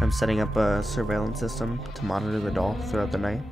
I'm setting up a surveillance system to monitor the doll throughout the night.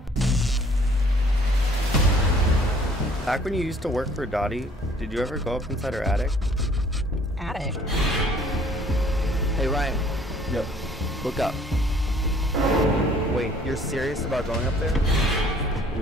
Back when you used to work for Dottie, did you ever go up inside her attic? Attic. Hey Ryan, Yep. look up. Wait, you're serious about going up there?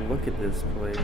Look at this place.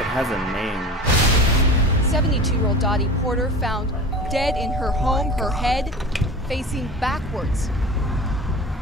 It has a name. 72 year old Dottie Porter found dead in her home, her head facing backwards.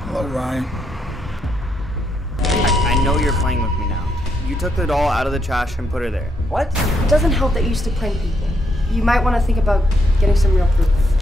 Hello, Ryan. I, I know you're playing with me now. You took the doll out of the trash and put her there. What? It doesn't help that you used to prank people. You might want to think about getting some real proof.